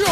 More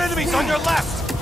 enemies on your left!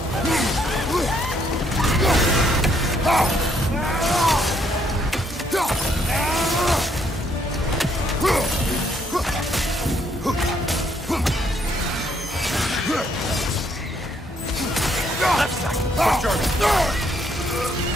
Left side! For German!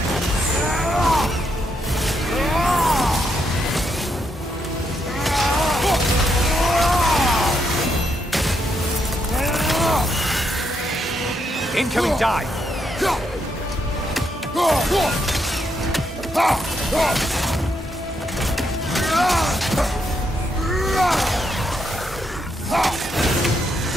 Incoming dive!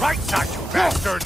Right side, you bastard!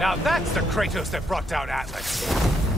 Now that's the Kratos that brought down Atlas!